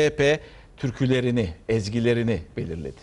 CHP türkülerini, ezgilerini belirledi.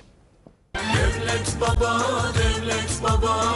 Devlet baba, devlet baba,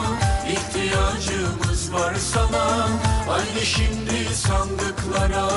ihtiyacımız var sana. Haydi şimdi sandıklara,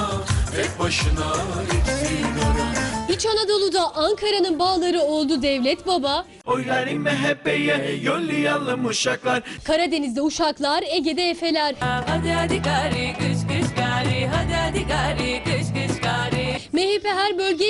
tek başına iktidara. İç Anadolu'da Ankara'nın bağları oldu Devlet Baba. Oyları MHP'ye yollayalım uşaklar. Karadeniz'de Uşaklar, Ege'de Efeler. Hadi hadi gari kış kış gari Hadi hadi gari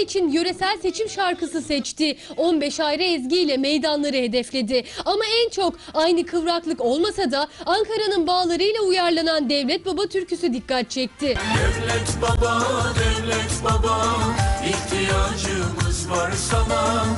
bölge için yöresel seçim şarkısı seçti. 15 ayrı ezgiyle meydanları hedefledi. Ama en çok aynı kıvraklık olmasa da Ankara'nın bağlarıyla uyarlanan Devlet Baba türküsü dikkat çekti. Devlet baba, devlet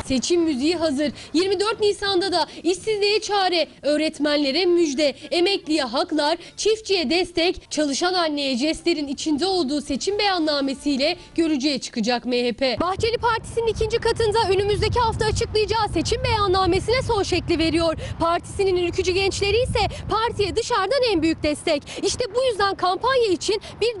Seçim müziği hazır. 24 Nisan'da da işsizliğe çare, öğretmenlere müjde, emekliye haklar, çiftçiye destek, çalışan anneye jestlerin içinde olduğu seçim beyannamesiyle görücüye çıkacak MHP. Bahçeli Partisi'nin ikinci katında önümüzdeki hafta açıklayacağı seçim beyannamesine son şekli veriyor. Partisinin ülkücü gençleri ise partiye dışarıdan en büyük destek. İşte bu yüzden kampanya için bir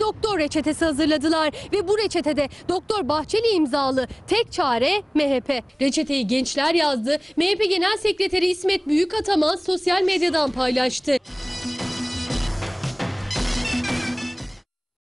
doktor reçetesi hazırladılar ve bu reçetede Doktor Bahçeli imzalı tek çare MHP. Reçeteyi gençler yazdı. MHP Genel Sekreteri İsmet Büyükataman sosyal medyadan paylaştı.